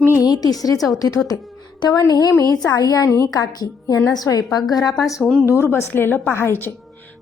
मी तिसरी चौथीत होते. तेव्हा नेहमीच आई आणि काकी यांना स्वयंपाकघरापासून दूर बसलेलं पाहायचे.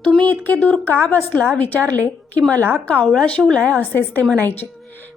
तुम्ही इतके दूर का बसला? विचारले की मला कावळा शिवलाय असेच ते म्हणायचे.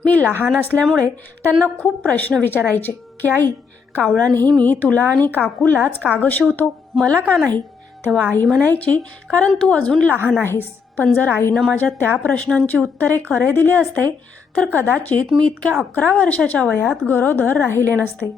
मी लहान असल्यामुळे त्यांना खूप प्रश्न विचारायचे की आई कावळा नेहमी तुला आणि काकूलाच कागं शिवतो? मला का नाही? तेव्हा आई म्हणायची कारण तू अजून लहान आहेस. पण जर आईनं माझ्या त्या प्रश्नांची उत्तरे खरे दिली असते तर कदाचित मी इतक्या अकरा वर्षाच्या वयात गरोदर राहिले नसते.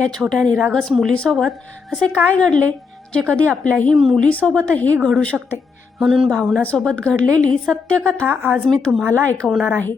या छोट्या निरागस मुलीसोबत असे काय घडले जे कधी आपल्याही मुलीसोबतही घडू शकते? म्हणून भावनासोबत घडलेली सत्यकथा आज मी तुम्हाला ऐकवणार आहे.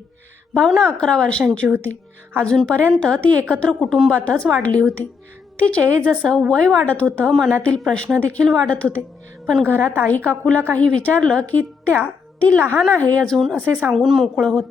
भावना अकरा वर्षांची होती. अजूनपर्यंत ती एकत्र कुटुंबातच वाढली होती. तिचे जसं वय वाढत होतं मनातील प्रश्न देखील वाढत होते. पण घरात आई काकूला काही विचारलं की त्या ती लहान आहे अजून असे सांगून मोकळं होत.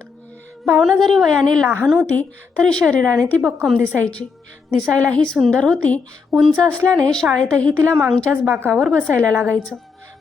भावना जरी वयाने लहान होती तरी शरीराने ती भक्कम दिसायची. दिसायलाही सुंदर होती उंच असल्याने शाळेतही तिला मागच्याच बाकावर बसायला लागायचं.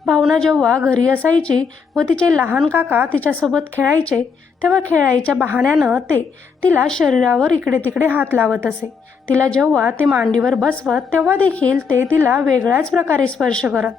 भावना जेव्हा घरी असायची व तिचे लहान काका तिच्यासोबत खेळायचे तेव्हा खेळायच्या बहाण्यानं ते तिला शरीरावर इकडे तिकडे हात लावत असे. तिला जेव्हा ते मांडीवर बसवत तेव्हा देखील ते तिला वेगळ्याच प्रकारे स्पर्श करत.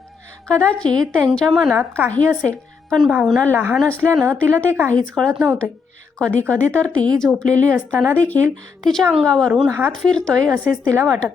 कदाचित त्यांच्या मनात काही असेल पण भावना लहान असल्यानं तिला ते काहीच कळत नव्हते. कधी कधी तर ती झोपलेली असताना देखील तिच्या अंगावरून हात फिरतोय असेच तिला वाटत.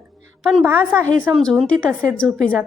पण भास आहे समजून ती तसेच झोपी जात.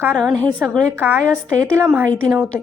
कारण हे सगळे काय असते तिला माहिती नव्हते.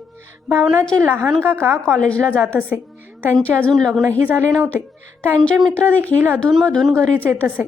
भावनाचे लहान काका कॉलेजला जात असे. त्यांचे अजून लग्नही झाले नव्हते. त्यांचे मित्र देखील अधूनमधून घरीच येत असे.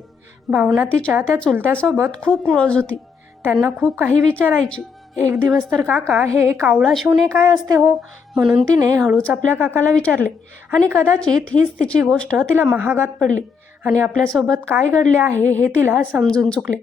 भावना तिच्या त्या चुलत्यासोबत खूप क्लोज होती. त्यांना खूप काही विचारायची. एक दिवस तर काका हे कावळा शिवणे काय असते हो? म्हणून तिने हळूच आपल्या काकाला विचारले. आणि कदाचित हीच तिची गोष्ट तिला महागात पडली. आणि आपल्यासोबत काय घडले आहे हे तिला समजून चुकले.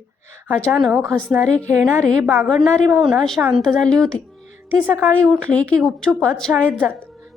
अचानक हसणारी खेळणारी बागडणारी भावना शांत झाली होती. ती सकाळी उठली की गुपचुपच शाळेत जात.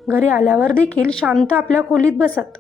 घरी आल्यावर देखील शांत आपल्या खोलीत बसत.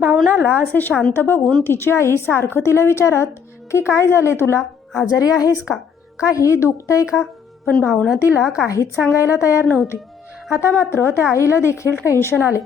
भावनाला असे शांत बघून तिची आई सारखं तिला विचारत की काय झाले तुला? आजारी आहेस का? काही दुखतंय का? पण भावना तिला काहीच सांगायला तयार नव्हती. आता मात्र त्या आईला देखील टेन्शन आले.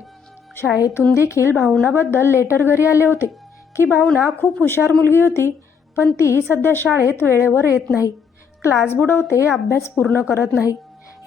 शाळेतून देखील भावनाबद्दल लेटर घरी आले होते. की भावना खूप हुशार मुलगी होती पण ती सध्या शाळेत वेळेवर येत नाही. क्लास बुडवते अभ्यास पूर्ण करत नाही.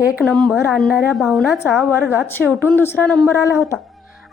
एक नंबर आणणाऱ्या भावनाचा वर्गात शेवटून दुसरा नंबर आला होता.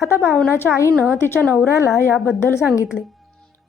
आता भावनाच्या आईनं तिच्या नवऱ्याला याबद्दल सांगितले.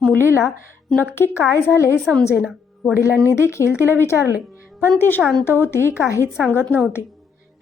मुलीला नक्की काय झाले समजेना. वडिलांनी देखील तिला विचारले. पण ती शांत होती काहीच सांगत नव्हती.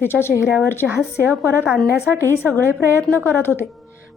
तिच्या चेहऱ्यावरचे हास्य परत आणण्यासाठी सगळे प्रयत्न करत होते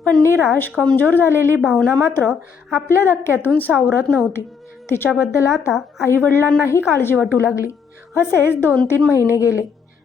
पण निराश कमजोर झालेली भावना मात्र आपल्या धक्क्यातून सावरत नव्हती. तिच्याबद्दल आता आईवडिलांनाही काळजी वाटू लागली. असेच दोन तीन महिने गेले.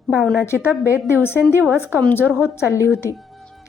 भावनाची तब्येत दिवसेंदिवस कमजोर होत चालली होती.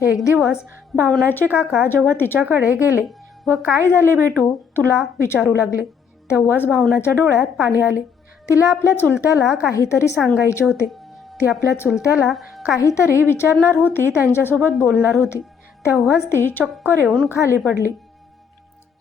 एक दिवस भावनाचे काका जेव्हा तिच्याकडे गेले व काय झाले बेटू? तुला विचारू लागले. तेव्हाच भावनाच्या डोळ्यात पाणी आले. तिला आपल्या चुलत्याला काहीतरी सांगायचे होते. ती आपल्या चुलत्याला काहीतरी विचारणार होती त्यांच्यासोबत बोलणार होती. तेव्हाच ती चक्कर येऊन खाली पडली.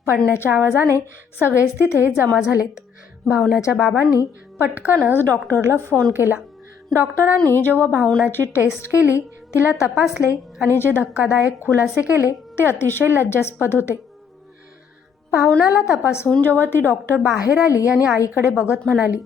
पडण्याच्या आवाजाने सगळेच तिथे जमा झालेत. भावनाच्या बाबांनी पटकनच डॉक्टरला फोन केला. डॉक्टरांनी जेव्हा भावनाची टेस्ट केली तिला तपासले आणि जे धक्कादायक खुलासे केले ते अतिशय लज्जास्पद होते. भावनाला तपासून जेव्हा ती डॉक्टर बाहेर आली आणि आईकडे बघत म्हणाली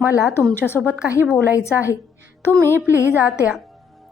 मला तुमच्यासोबत काही बोलायचं आहे. तुम्ही प्लीज आत या.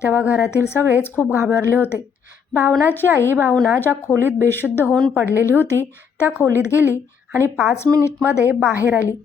तेव्हा घरातील सगळेच खूप घाबरले होते. भावनाची आई भावना ज्या खोलीत बेशुद्ध होऊन पडलेली होती त्या खोलीत गेली आणि पाच मिनिटमध्ये बाहेर आली.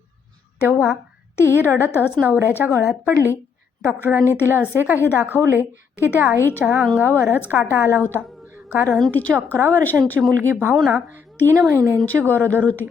तेव्हा ती रडतच नवऱ्याच्या गळ्यात पडली. डॉक्टरांनी तिला असे काही दाखवले की त्या आईच्या अंगावरच काटा आला होता. कारण तिची अकरा वर्षांची मुलगी भावना तीन महिन्यांची गरोदर होती.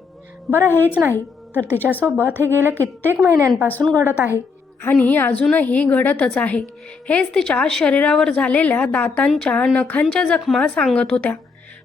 बरं हेच नाही तर तिच्यासोबत हे गेल्या कित्येक महिन्यांपासून घडत आहे आणि अजूनही घडतच आहे. हेच तिच्या शरीरावर झालेल्या दातांच्या नखांच्या जखमा सांगत होत्या.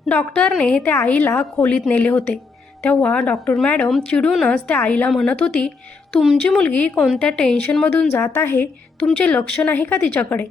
डॉक्टरने त्या आईला खोलीत नेले होते. तेव्हा डॉक्टर मॅडम चिडूनच त्या आईला म्हणत होती तुमची मुलगी कोणत्या टेन्शनमधून जात आहे? तुमचे लक्ष नाही का तिच्याकडे?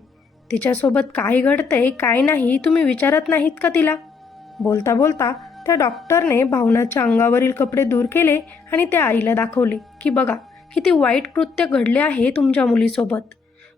तिच्यासोबत काय घडतंय काय नाही तुम्ही विचारत नाहीत का तिला? बोलता बोलता त्या डॉक्टरने भावनाच्या अंगावरील कपडे दूर केले आणि त्या आईला दाखवले की बघा किती वाईट कृत्य घडले आहे तुमच्या मुलीसोबत.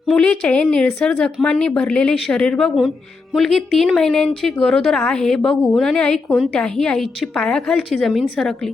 मुलीचे निळसर जखमांनी भरलेले शरीर बघून मुलगी तीन महिन्यांची गरोदर आहे बघून आणि ऐकून त्याही आईची पायाखालची जमीन सरकली.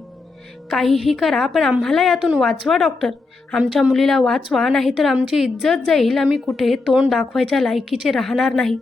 काहीही करा पण आम्हाला यातून वाचवा डॉक्टर. आमच्या मुलीला वाचवा नाहीतर आमची इज्जत जाईल आम्ही कुठे तोंड दाखवायच्या लायकीचे राहणार नाही.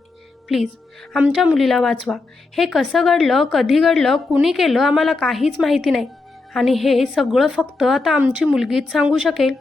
प्लीज आमच्या मुलीला वाचवा. हे कसं घडलं कधी घडलं कुणी केलं आम्हाला काहीच माहिती नाही. आणि हे सगळं फक्त आता आमची मुलगीच सांगू शकेल.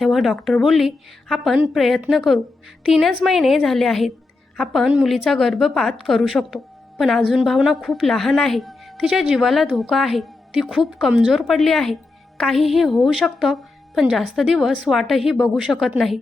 तेव्हा डॉक्टर बोलली आपण प्रयत्न करू. तीनच महिने झाले आहेत. आपण मुलीचा गर्भपात करू शकतो. पण अजून भावना खूप लहान आहे. तिच्या जीवाला धोका आहे. ती खूप कमजोर पडली आहे. काहीही होऊ शकतं पण जास्त दिवस वाटही बघू शकत नाही.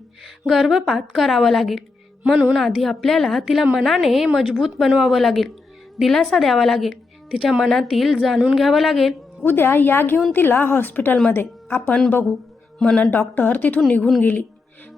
गर्भपात करावा लागेल. म्हणून आधी आपल्याला तिला मनाने मजबूत बनवावं लागेल. दिलासा द्यावा लागेल. तिच्या मनातील जाणून घ्यावं लागेल. उद्या या घेऊन तिला हॉस्पिटलमध्ये. आपण बघू. म्हणत डॉक्टर तिथून निघून गेली.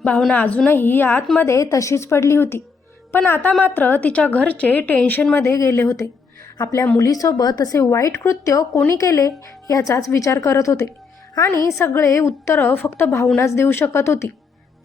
भावना अजूनही आतमध्ये तशीच पडली होती. पण आता मात्र तिच्या घरचे टेन्शनमध्ये गेले होते. आपल्या मुलीसोबत असे वाईट कृत्य कोणी केले याचाच विचार करत होते. आणि सगळे उत्तरं फक्त भावनाच देऊ शकत होती.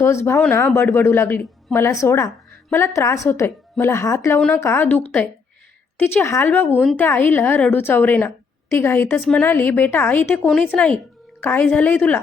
तोच भावना बडबडू लागली. मला सोडा. मला त्रास होतोय. मला हात लावू नका दुखतंय. तिची हाल बघून त्या आईला रडू चवरेना. ती घाईतच म्हणाली बेटा इथे कोणीच नाही. काय झालंय तुला?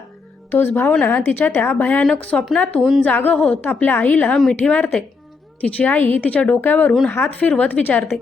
तोच भावना तिच्या त्या भयानक स्वप्नातून जागं होत आपल्या आईला मिठी मारते. तिची आई तिच्या डोक्यावरून हात फिरवत विचारते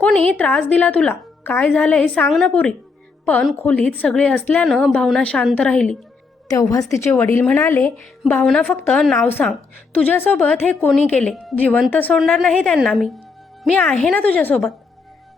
कोणी त्रास दिला तुला? काय झालंय? सांग ना पुरी. पण खोलीत सगळे असल्यानं भावना शांत राहिली. तेव्हाच तिचे वडील म्हणाले भावना फक्त नाव सांग. तुझ्यासोबत हे कोणी केले? जिवंत सोडणार नाही त्यांना मी. मी आहे ना तुझ्यासोबत.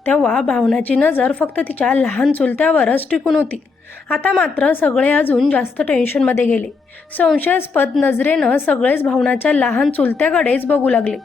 तेव्हा भावनाची नजर फक्त तिच्या लहान चुलत्यावरच टिकून होती. आता मात्र सगळे अजून जास्त टेन्शनमध्ये गेले. संशयास्पद नजरेनं सगळेच भावनाच्या लहान चुलत्याकडेच बघू लागले.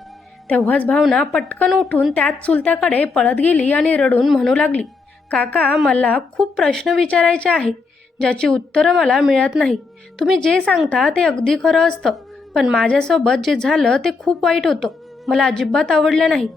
तेव्हाच भावना पटकन उठून त्याच चुलत्याकडे पळत गेली आणि रडून म्हणू लागली काका मला खूप प्रश्न विचारायचे आहेत. ज्याची उत्तरं मला मिळत नाही. तुम्ही जे सांगता ते अगदी खरं असतं. पण माझ्यासोबत जे झालं ते खूप वाईट होतं. मला अजिबात आवडलं नाही.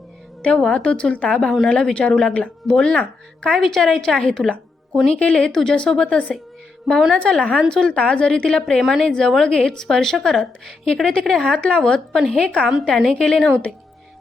तेव्हा तो चुलता भावनाला विचारू लागला. बोल ना काय विचारायचे आहे तुला? कोणी केले तुझ्यासोबत असे? भावनाचा लहान चुलता जरी तिला प्रेमाने जवळ घेत स्पर्श करत इकडे तिकडे हात लावत पण हे काम त्याने केले नव्हते.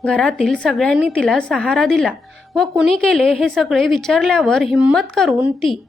घरातील सगळ्यांनी तिला सहारा दिला व कुणी केले हे सगळे विचारल्यावर हिंमत करून ती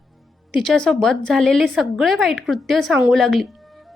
तिच्यासोबत झालेले सगळे वाईट कृत्य सांगू लागली.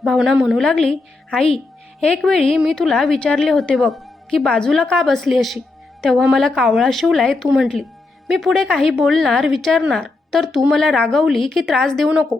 भावना म्हणू लागली आई एक वेळी मी तुला विचारले होते बघ की बाजूला का बसली अशी? तेव्हा मला कावळा शिवलाय तू म्हटली. मी पुढे काही बोलणार विचारणार तर तू मला रागवली की त्रास देऊ नको.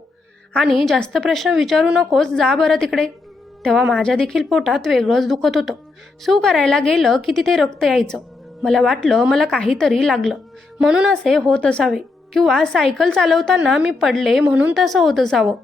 आणि जास्त प्रश्न विचारू नकोस जा बरं तिकडे. तेव्हा माझ्या देखील पोटात वेगळंच दुखत होतं. सू करायला गेलं की तिथे रक्त यायचं. मला वाटलं मला काहीतरी लागलं. म्हणून असे होत असावे. किंवा सायकल चालवताना मी पडले म्हणून तसं होत असावं.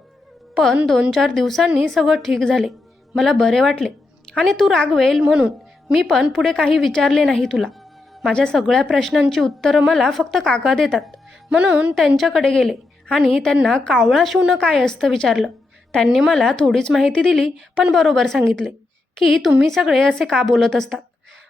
पण दोन चार दिवसांनी सगळं ठीक झाले. मला बरे वाटले. आणि तू रागवेल म्हणून मी पण पुढे काही विचारले नाही तुला. माझ्या सगळ्या प्रश्नांची उत्तरं मला फक्त काका देतात. म्हणून त्यांच्याकडे गेले आणि त्यांना कावळा शिवणं काय असतं विचारलं. त्यांनी मला थोडीच माहिती दिली पण बरोबर सांगितले. की तुम्ही सगळे असे का बोलत असतात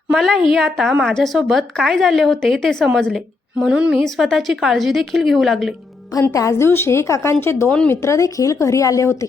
मलाही आता माझ्यासोबत काय झाले होते ते समजले. म्हणून मी स्वतःची काळजी देखील घेऊ लागले. पण त्याच दिवशी काकांचे दोन मित्र देखील घरी आले होते.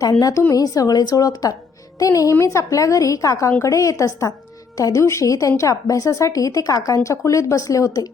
त्यांना तुम्ही सगळेच ओळखतात. ते नेहमीच आपल्या घरी काकांकडे येत असतात. त्या दिवशी त्यांच्या अभ्यासासाठी ते काकांच्या खोलीत बसले होते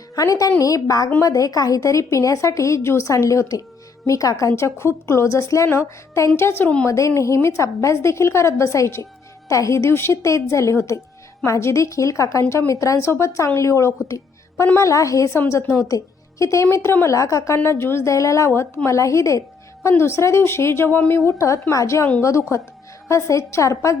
आणि त्यांनी बागमध्ये काहीतरी पिण्यासाठी ज्यूस आणले होते. मी काकांच्या खूप क्लोज असल्यानं त्यांच्याच रूममध्ये नेहमीच अभ्यास देखील करत बसायचे. त्याही दिवशी तेच झाले होते. माझी देखील काकांच्या मित्रांसोबत चांगली ओळख होती. पण मला हे समजत नव्हते की ते मित्र मला काकांना ज्यूस द्यायला लावत मलाही देत. पण दुसऱ्या दिवशी जेव्हा मी उठत माझे अंग दुखत. असे चार पाच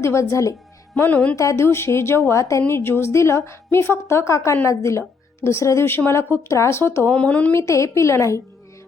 दिवस झाले. म्हणून त्या दिवशी जेव्हा त्यांनी ज्यूस दिलं मी फक्त काकांनाच दिलं. दुसऱ्या दिवशी मला खूप त्रास होतो म्हणून मी ते पिलं नाही.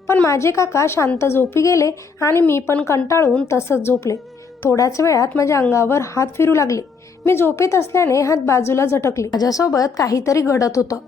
पण माझे काका शांत झोपी गेले आणि मी पण कंटाळून तसंच झोपले. थोड्याच वेळात माझ्या अंगावर हात फिरू लागले. मी झोपेत असल्याने हात बाजूला झटकले. माझ्यासोबत काहीतरी घडत होतं.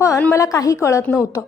पण मला काही कळत नव्हतं.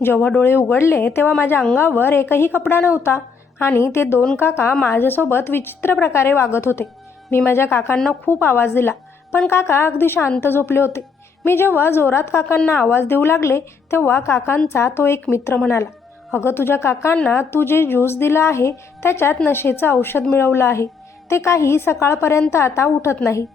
जेव्हा डोळे उघडले तेव्हा माझ्या अंगावर एकही कपडा नव्हता आणि ते दोन काका माझ्यासोबत विचित्र प्रकारे वागत होते. मी माझ्या काकांना खूप आवाज दिला पण काका अगदी शांत झोपले होते. मी जेव्हा जोरात काकांना आवाज देऊ लागले तेव्हा काकांचा तो एक मित्र म्हणाला अगं तुझ्या काकांना तू जे ज्यूस दिलं आहे त्याच्यात नशेचं औषध मिळवलं आहे. ते काही सकाळपर्यंत आता उठत नाही.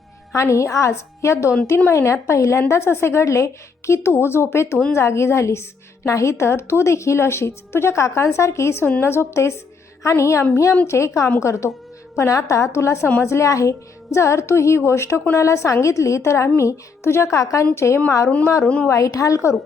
आणि आज या दोन तीन महिन्यात पहिल्यांदाच असे घडले की तू झोपेतून जागी झालीस. नाहीतर तू देखील अशीच तुझ्या काकांसारखी सुन्न झोपतेस आणि आम्ही आमचे काम करतो. पण आता तुला समजले आहे जर तू ही गोष्ट कुणाला सांगितली तर आम्ही तुझ्या काकांचे मारून मारून वाईट हाल करू.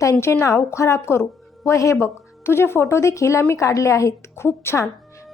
त्यांचे नाव खराब करू. व हे बघ तुझे फोटो देखील आम्ही काढले आहेत. खूप छान.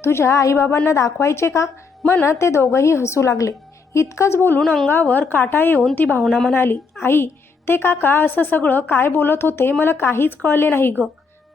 तुझ्या आईबाबांना दाखवायचे का? म्हणत ते दोघंही हसू लागले. इतकंच बोलून अंगावर काटा येऊन ती भावना म्हणाली आई ते काका असं सगळं काय बोलत होते मला काहीच कळले नाही ग.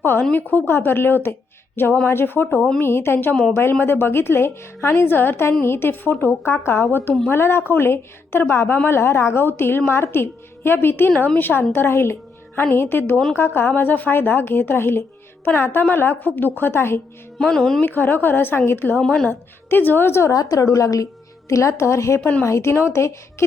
पण मी खूप घाबरले होते. जेव्हा माझे फोटो मी त्यांच्या मोबाईलमध्ये बघितले आणि जर त्यांनी ते फोटो काका व तुम्हाला दाखवले तर बाबा मला रागवतील मारतील. या भीतीनं मी शांत राहिले आणि ते दोन काका माझा फायदा घेत राहिले. पण आता मला खूप दुखत आहे. म्हणून मी खरं खरं सांगितलं म्हणत ती जोरजोरात रडू लागली. तिला तर हे पण माहिती नव्हते की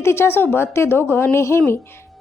तिच्यासोबत ते दोघं नेहमी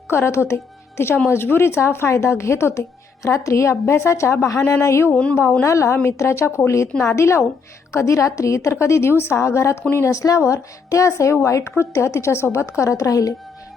करत होते. तिच्या मजबुरीचा फायदा घेत होते. रात्री अभ्यासाच्या बहाण्यानं येऊन भावनाला मित्राच्या खोलीत नादी लावून कधी रात्री तर कधी दिवसा घरात कुणी नसल्यावर ते असे वाईट कृत्य तिच्यासोबत करत राहिले.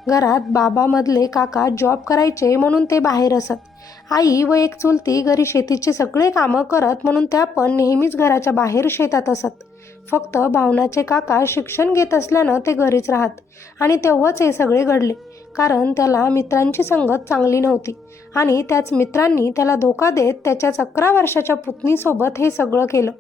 घरात बाबामधले काका जॉब करायचे म्हणून ते बाहेर असत. आई व एक चुलती घरी शेतीचे सगळे कामं करत म्हणून त्या पण नेहमीच घराच्या बाहेर शेतात असत. फक्त भावनाचे काका शिक्षण घेत असल्यानं ते घरीच राहत आणि तेव्हाच हे सगळे घडले. कारण त्याला मित्रांची संगत चांगली नव्हती आणि त्याच मित्रांनी त्याला धोका देत त्याच्याच अकरा वर्षाच्या पुतणीसोबत हे सगळं केलं.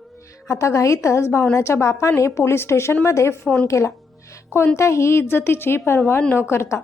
आता घाईतच भावनाच्या बापाने पोलीस स्टेशनमध्ये फोन केला. कोणत्याही इज्जतीची पर्वा न करता.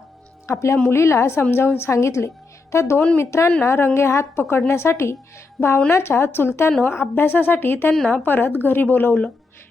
आपल्या मुलीला समजावून सांगितले त्या दोन मित्रांना रंगे हात पकडण्यासाठी भावनाच्या चुलत्यानं अभ्यासासाठी त्यांना परत घरी बोलवलं.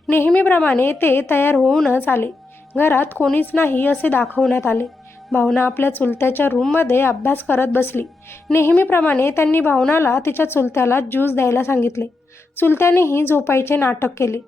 नेहमीप्रमाणे ते तयार होऊनच आले. घरात कोणीच नाही असे दाखवण्यात आले. भावना आपल्या चुलत्याच्या रूममध्ये अभ्यास करत बसली. नेहमीप्रमाणे त्यांनी भावनाला तिच्या चुलत्याला ज्यूस द्यायला सांगितले. चुलत्यानेही झोपायचे नाटक केले.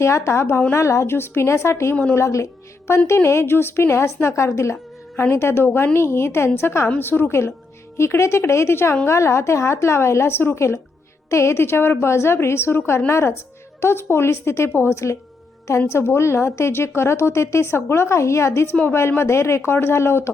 ते आता भावनाला ज्यूस पिण्यासाठी म्हणू लागले. पण तिने ज्यूस पिण्यास नकार दिला आणि त्या दोघांनीही त्यांचं काम सुरू केलं. इकडे तिकडे तिच्या अंगाला ते हात लावायला सुरू केलं. ते तिच्यावर बळजबरी सुरू करणारच तोच पोलीस तिथे पोहोचले. त्यांचं बोलणं ते जे करत होते ते सगळं काही आधीच मोबाईलमध्ये रेकॉर्ड झालं होतं.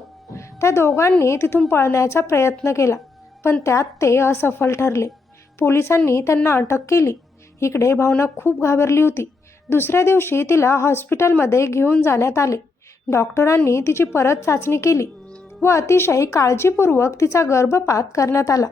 त्या दोघांनी तिथून पळण्याचा प्रयत्न केला पण त्यात ते असफल ठरले. पोलिसांनी त्यांना अटक केली. इकडे भावना खूप घाबरली होती. दुसऱ्या दिवशी तिला हॉस्पिटलमध्ये घेऊन जाण्यात आले. डॉक्टरांनी तिची परत चाचणी केली व अतिशय काळजीपूर्वक तिचा गर्भपात करण्यात आला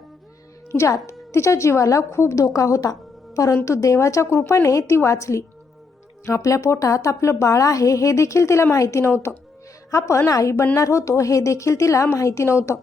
ज्यात तिच्या जीवाला खूप धोका होता परंतु देवाच्या कृपेने ती वाचली. आपल्या पोटात आपलं बाळ आहे हे देखील तिला माहिती नव्हतं. आपण आई बनणार होतो हे देखील तिला माहिती नव्हतं.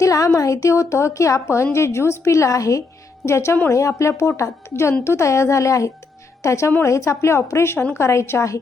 तिला माहिती होतं की आपण जे ज्यूस पिलं आहे ज्याच्यामुळे आपल्या पोटात जंतू तयार झाले आहेत. त्याच्यामुळेच आपले ऑपरेशन करायचे आहे.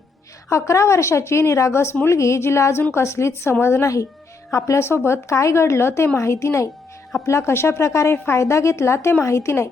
अकरा वर्षाची निरागस मुलगी जिला अजून कसलीच समज नाही. आपल्यासोबत काय घडलं ते माहिती नाही. आपला कशा प्रकारे फायदा घेतला ते माहिती नाही.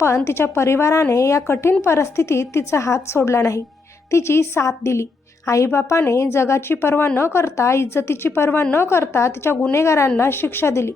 पण तिच्या परिवाराने या कठीण परिस्थितीत तिचा हात सोडला नाही. तिची साथ दिली. आईबापाने जगाची पर्वा न करता इज्जतीची पर्वा न करता तिच्या गुन्हेगारांना शिक्षा दिली.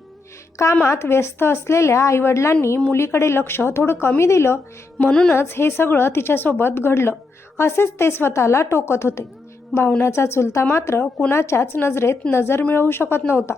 कामात व्यस्त असलेल्या आईवडिलांनी मुलीकडे लक्ष थोडं कमी दिलं. म्हणूनच हे सगळं तिच्यासोबत घडलं. असेच ते स्वतःला टोकत होते. भावनाचा चुलता मात्र कुणाच्याच नजरेत नजर मिळवू शकत नव्हता.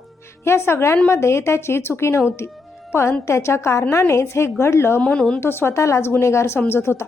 या सगळ्यांमध्ये त्याची चुकी नव्हती. पण त्याच्या कारणानेच हे घडलं म्हणून तो स्वतःलाच गुन्हेगार समजत होता.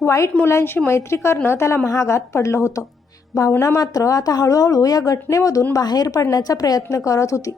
वाईट मुलांशी मैत्री करणं त्याला महागात पडलं होतं. भावना मात्र आता हळूहळू या घटनेमधून बाहेर पडण्याचा प्रयत्न करत होती.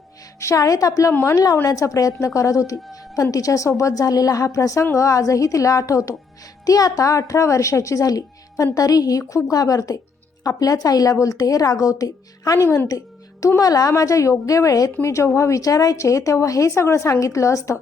शाळेत आपलं मन लावण्याचा प्रयत्न करत होती पण तिच्यासोबत झालेला हा प्रसंग आजही तिला आठवतो. ती आता अठरा वर्षाची झाली पण तरीही खूप घाबरते. आपल्याच आईला बोलते रागवते आणि म्हणते तू मला माझ्या योग्य वेळेत मी जेव्हा विचारायचे तेव्हा हे सगळं सांगितलं असतं.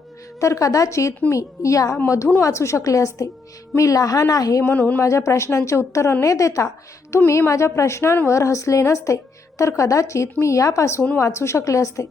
तर कदाचित मी या मधून वाचू शकले असते. मी लहान आहे म्हणून माझ्या प्रश्नांचे उत्तरं न देता तुम्ही माझ्या प्रश्नांवर हसले नसते तर कदाचित मी यापासून वाचू शकले असते.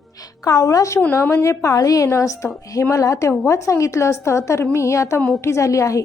कावळा शिवणं म्हणजे पाळी येणं असतं. हे मला तेव्हाच सांगितलं असतं तर मी आता मोठी झाली आहे.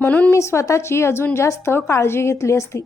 म्हणून मी स्वतःची अजून जास्त काळजी घेतली असती.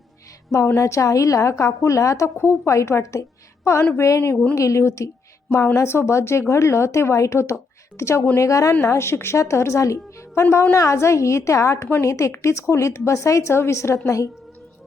भावनाच्या आईला काकूला आता खूप वाईट वाटते पण वेळ निघून गेली होती. भावनासोबत जे घडलं ते वाईट होतं. तिच्या गुन्हेगारांना शिक्षा तर झाली पण भावना आजही त्या आठवणीत एकटीच खोलीत बसायचं विसरत नाही.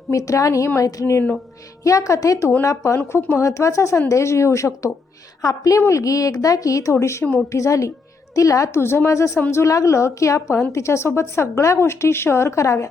मित्र आणि मैत्रिणींनो या कथेतून आपण खूप महत्त्वाचा संदेश घेऊ शकतो. आपली मुलगी एकदा की थोडीशी मोठी झाली तिला तुझं माझं समजू लागलं की आपण तिच्यासोबत सगळ्या गोष्टी शेअर कराव्या.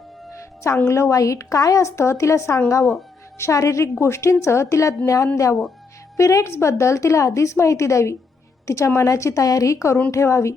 चांगलं वाईट काय असतं तिला सांगावं शारीरिक गोष्टींचं तिला ज्ञान द्यावं पिरियड्सबद्दल तिला आधीच माहिती द्यावी. तिच्या मनाची तयारी करून ठेवावी.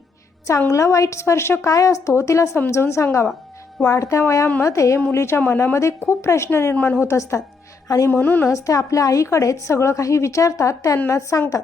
चांगला वाईट स्पर्श काय असतो तिला समजावून सांगावा. वाढत्या वयामध्ये मुलीच्या मनामध्ये खूप प्रश्न निर्माण होत असतात आणि म्हणूनच ते आपल्या आईकडेच सगळं काही विचारतात त्यांनाच सांगतात.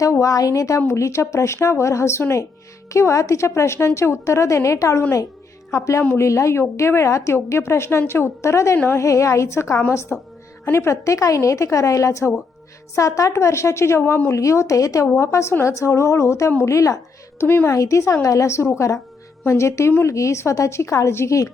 तेव्हा आईने त्या मुलीच्या प्रश्नावर हसू नये किंवा तिच्या प्रश्नांचे उत्तरं देणे टाळू नये. आपल्या मुलीला योग्य वेळात योग्य प्रश्नांचे उत्तरं देणं हे आईचं काम असतं आणि प्रत्येक आईने ते करायलाच हवं. सात आठ वर्षाची जेव्हा मुलगी होते तेव्हापासूनच हळूहळू त्या मुलीला तुम्ही माहिती सांगायला सुरू करा. म्हणजे ती मुलगी स्वतःची काळजी घेईल.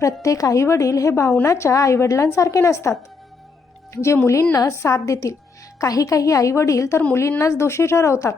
प्रत्येक आईवडील हे भावनाच्या आईवडिलांसारखे नसतात. जे मुलींना साथ देतील. काही काही आईवडील तर मुलींनाच दोषी ठरवतात.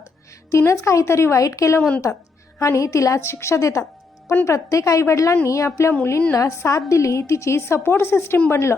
तिनंच काहीतरी वाईट केलं म्हणतात आणि तिलाच शिक्षा देतात. पण प्रत्येक आईवडिलांनी आपल्या मुलींना साथ दिली तिची सपोर्ट सिस्टीम बनलं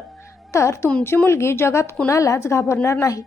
तर तुमची मुलगी जगात कुणालाच घाबरणार नाही.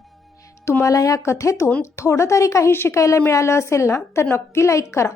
तुम्हाला या कथेतून थोडं तरी काही शिकायला मिळालं असेल ना तर नक्की लाईक करा.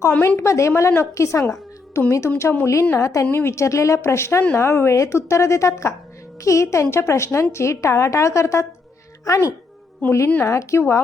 कॉमेंटमध्ये मला नक्की सांगा तुम्ही तुमच्या मुलींना त्यांनी विचारलेल्या प्रश्नांना वेळेत उत्तरं देतात का? की त्यांच्या प्रश्नांची टाळाटाळ करतात? आणि मुलींना किंवा